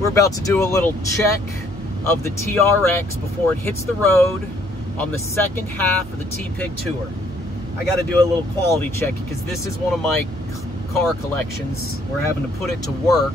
We're about to do a little check of the TRX before it hits the road on the second half of the T-Pig Tour. I got to do a little quality check because this is one of my car collections. We're having to put it to work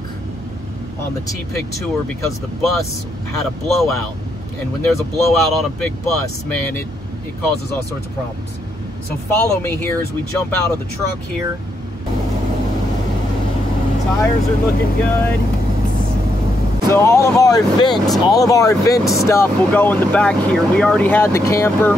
on the T-Pig Tour because the bus had a blowout. And when there's a blowout on a big bus, man, it, it causes all sorts of problems. So follow me here as we jump out of the truck here. Tires are looking good. So all of our event, all of our event stuff will go in the back here. We already had the camper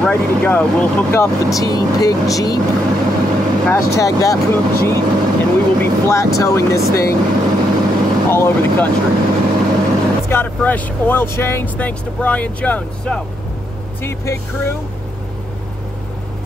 ready to go. We'll hook up the T-Pig Jeep, hashtag that poop Jeep, and we will be flat towing this thing all over the country. It's got a fresh oil change thanks to Brian Jones. So, T-Pig crew,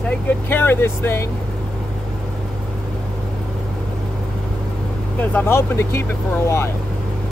take good care of this thing. Because I'm hoping to keep it for a while.